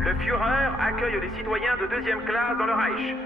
Le Führer accueille des citoyens de deuxième classe dans le Reich.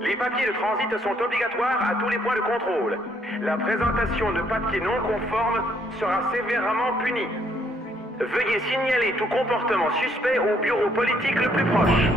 Les papiers de transit sont obligatoires à tous les points de contrôle. La présentation de papiers non conformes sera sévèrement punie. Veuillez signaler tout comportement suspect au bureau politique le plus proche.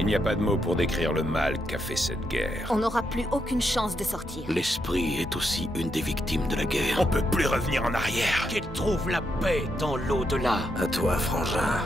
Il n'y a pas de mots pour décrire le mal qu'a fait cette guerre. On n'aura plus aucune chance de sortir. L'esprit est aussi une des victimes de la guerre. On peut plus revenir en arrière. Qu'il trouve la paix dans l'au-delà. À toi, frangin.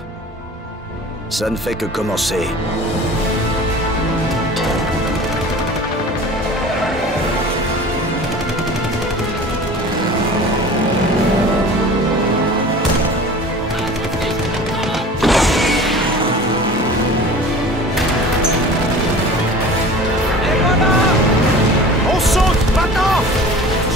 Ça ne fait que commencer.